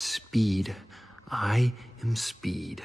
Speed. I am speed.